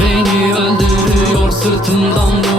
Beni öldürüyor sırtımdan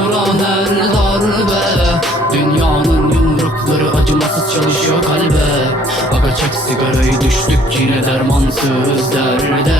yine dermansız derde.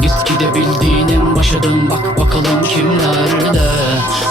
Gitgide bildiğinin başadın bak bakalım kimlerde.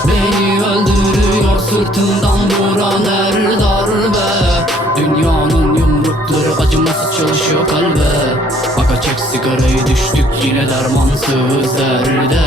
Beni öldürüyor sırtımdan vuran her darbe Dünyanın yumrukları acımasız çalışıyor kalbe. Aga çek sigarayı düştük yine dermansız derde.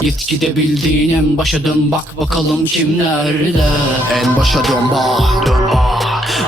Gitgide bildiğin başa dön bak bakalım kimlerde. En başa dön bak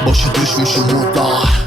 Boşa düşmüş umutlar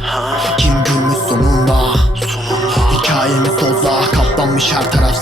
kaplanmış her taraf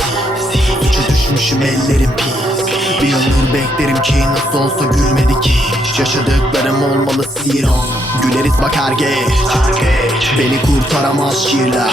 düşmüşüm ellerim pis. Bir ömür beklerim ki nasıl olsa gülmedik hiç Yaşadıklarım olmalı siron Güleriz bak her geç. Beni kurtaramaz şiirler.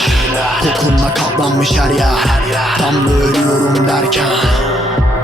Kokunla kaplanmış her yer. Tam da ölüyorum derken.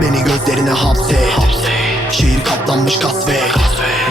Beni gözlerine hapset Şehir kaplanmış kasvet.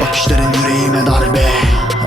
Bakışların yüreğime darbe.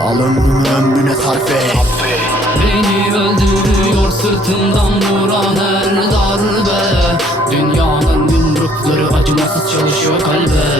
Al ömrümü ömrüne sarf et Beni öldürüyor sırtımdan vuran her darbe. Dünyanın yumrukları acımasız çalışıyor kalbe.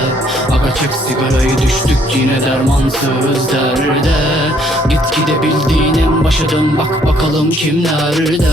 Aga çek sigarayı düştük yine dermansız derde. Gitgide bildiğinin başa dön bak bakalım kimlerde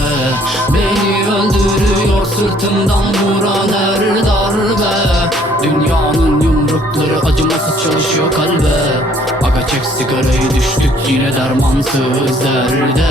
Beni öldürüyor sırtımdan vuran her darbe. Dünyanın yumrukları acımasız çalışıyor kalbe çek sigarayı düştük yine dermansız derde.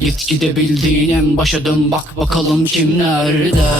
Gitgide bildiğin en başa dön bak bakalım kimlerde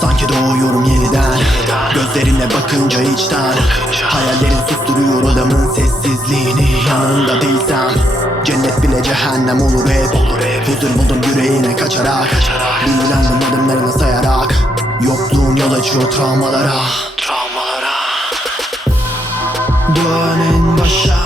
Sanki doğuyorum yeniden Gözlerine bakınca içten Hayallerin susturuyor odamın sessizliğini Yanında değilsem. Cennet bile cehennem olur hep. Huzur buldum yüreğine kaçarak. Büyülendim adımlarını sayarak. Yokluğun yol açıyor travmalara. Dön en başa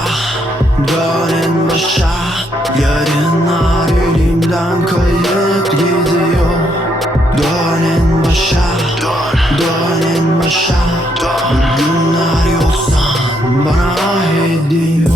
Başa Bugünler yoksan bana hediye.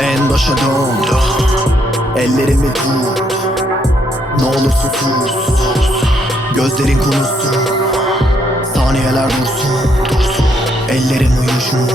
En başa dön Ellerimi tut. Ne olursun sus Gözlerin konuşsun. Saniyeler dursun Ellerim uyuşmuş.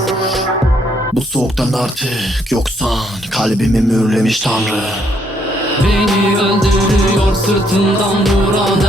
Bu soğuktan artık yoksan Kalbimi mühürlemiş Tanrı. Beni öldürüyor sırtımdan vuran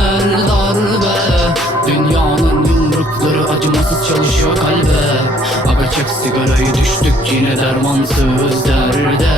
sigarayı düştük yine dermansız derde.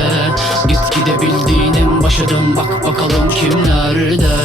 Gitgide bildiğinin başa dön bak bakalım kimlerde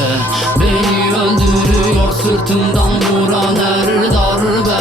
Beni öldürüyor sırtımdan vuran her darbe.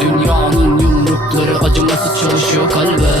Dünyanın yumrukları acımasız çalışıyor kalbe.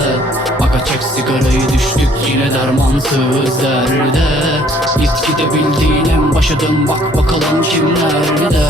Aga çek sigarayı düştük yine dermansız derde. Gitgide bildiğin en başa dön bak bakalım kimlerde